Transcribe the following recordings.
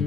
นี่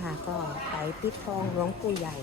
ค่ะก็ไปปิดทองหลวงปู่ใหญ่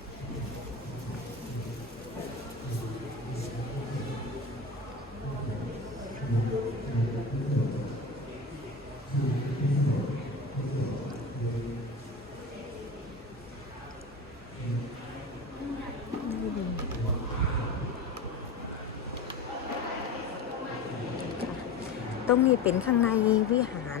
ต รงนี้เป็นข้างในวิหาร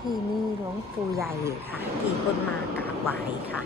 ที่นี่หลวงปู่ใหญ่ค่ะ ที่คนมากราบไหว้ค่ะ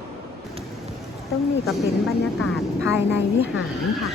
ตรงนี้ก็เป็นบรรยากาศภายในวิหารค่ะ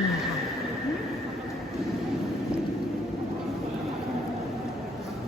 นี่ค่ะ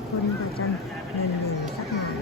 คนก็จะเนิ่นสักหน่อย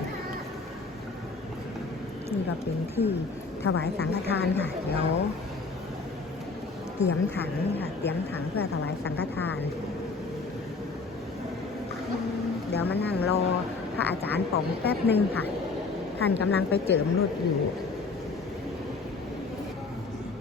นี่ก็เป็นที่ถวายสังฆทานค่ะเดี๋ยวเตรียมถังค่ะ เตรียมถังเพื่อถวายสังฆทาน เดี๋ยวมานั่งรอพระอาจารย์ป๋องแป๊บหนึ่งค่ะ ท่านกำลังไปเจิมรถอยู่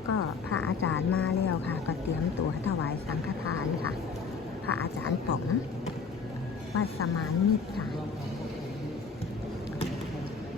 ก็พระอาจารย์มาแล้วค่ะ ก็เตรียมตัวถวายสังฆทานค่ะ พระอาจารย์ป๋องวัดสมานมิตรค่ะ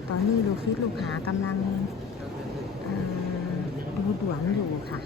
ตอนนี้ลูกศิษย์ลูกหากำลังดูดวงอยู่ค่ะ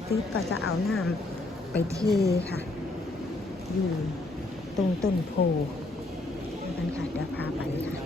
านกรวดน้ำติดก็จะเอาน้ำไปเทค่ะ อยู่ตรงต้นโพนั่นค่ะเดี๋ยวพาไปค่ะ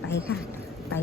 ไปค่ะ ไป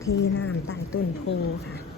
เทน้ำใต้ต้นโพค่ะ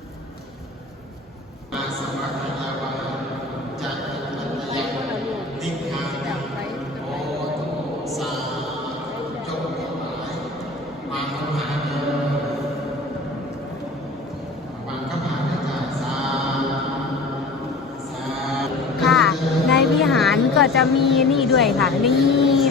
ค่ะ ในวิหารก็จะมีนี่ด้วยค่ะ นี่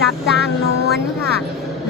รับจ้างนอนค่ะ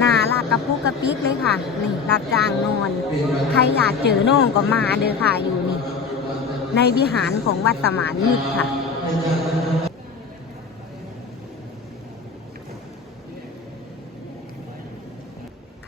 น่ารักกระปุกกระปิกเลยค่ะ นี่รับจ้างนอน ใครอยากเจอน้องก็มาเด้อค่ะอยู่นี่ ในวิหารของวัดสมานมิตรค่ะ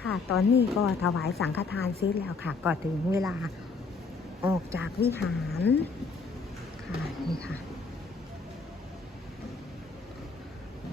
ค่ะ ตอนนี้ก็ถวายสังฆทานเสร็จแล้วค่ะ ก็ถึงเวลาออกจากวิหารค่ะนี่ค่ะ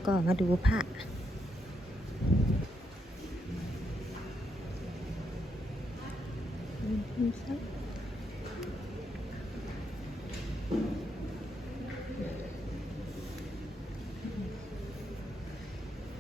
ก็มาดูพระ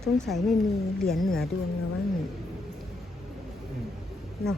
สงสัยไม่มีเหรียญเหนือดวงแล้วว่าหนึ่ง เนาะ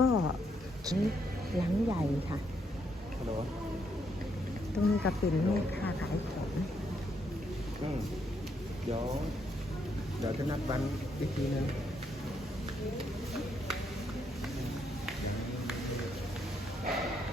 ก็หลังใหญ่ค่ะฮัลโหลตรงนี้ก็เป็นแม่ค้าขายของอืมเดี๋ยวเดี๋ยวจะนัดวันอีกทีนึง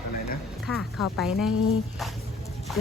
อะไรนะ ค่ะ เข้าไปใน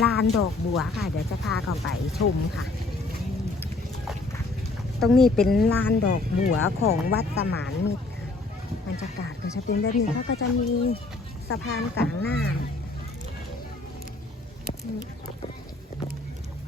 ลานดอกบัวค่ะ เดี๋ยวจะพาเข้าไปชมค่ะ ตรงนี้เป็นลานดอกบัวของวัดสมานมิตรบรรยากาศก็จะเป็นแบบนี้เขาก็จะมีสะพานกลางหน้า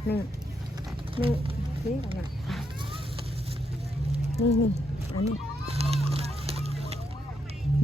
นี่ นี่นี่นี่นี่นี่อันนี้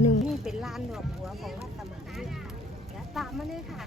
หนึ่งนี่เป็นลานดอกบัวของวัดสมานมิตรค่ะเดี๋ยวตามมาเลยค่ะ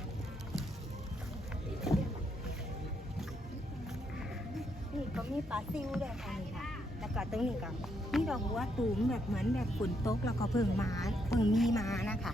นี่ก็มีปลาซิวด้วยค่ะนี่ค่ะแล้วก็ตรงนี้ก็นี่ดอกบัวตูมแบบเหมือนแบบฝนตกแล้วก็เพิ่งมาเพิ่งมีมานะคะ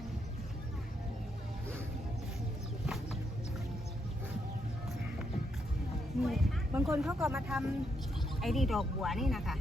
นี่บางคนเขาก็มาทำไอ้นี่ดอกบัวนี่นะคะ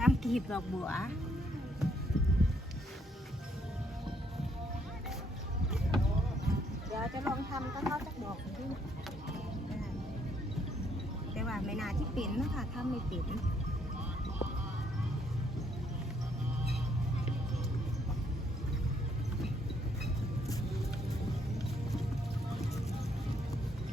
ทำกลีบดอกบัว เดี๋ยวจะลองทำก็เข้าจากดอกที่แต่ว่าไม่น่าที่เป็นนะคะทำไม่เป็น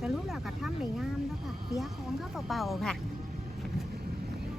จะรู้แล้วก็ทำไม่งามแล้วค่ะเสียของเขาเบาๆค่ะ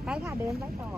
ไปค่ะเดินไปต่อ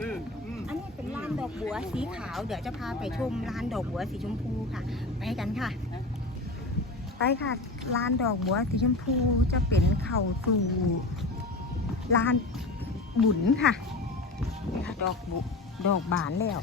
อืมอืมอันนี้เป็นลานดอกบัวสีขาว เดี๋ยวจะพาไปชมลานดอกบัวสีชมพูค่ะ ไปกันค่ะ ไปค่ะลานดอกบัวสีชมพูจะเป็นเข่าสู่ลานบุญค่ะนี่ค่ะ ดอกบุดอกบานแล้ว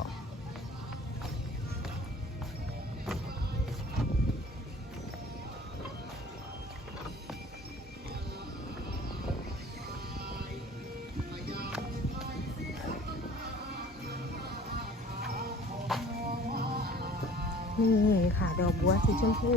นี่ค่ะดอกบัวสีชมพู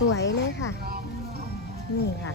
สวยเลยค่ะ นี่ค่ะ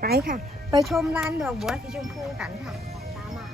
ไปค่ะ ไปชมร้านดอกบัวสีชมพูกันค่ะตามมา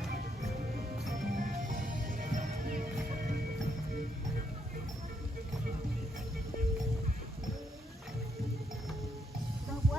ดอกบัว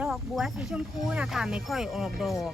ดอกบัวสีชมพูนะคะไม่ค่อยออกดอก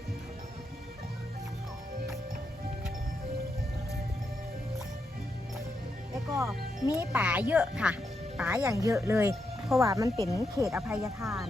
แล้วก็มีป่าเยอะค่ะ ป่าอย่างเยอะเลย เพราะว่ามันเป็นเขตอภัยทาน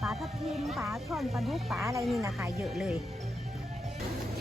ป่าทับทิมป่าช่อนปลาดุกป่าอะไรนี่นะคะเยอะเลย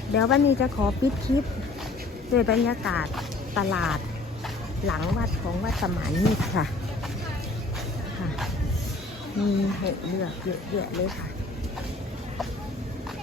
เดี๋ยววันนี้จะขอปิดคลิปด้วยบรรยากาศตลาดหลังวัดของวัดสมานมิตรค่ะค่ะ มีเห็ดเลือกเยอะแยะเลยค่ะ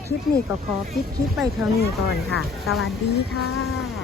คลิปนี้ก็ขอปิดคลิปไปเท่านี้ก่อนค่ะ สวัสดีค่ะ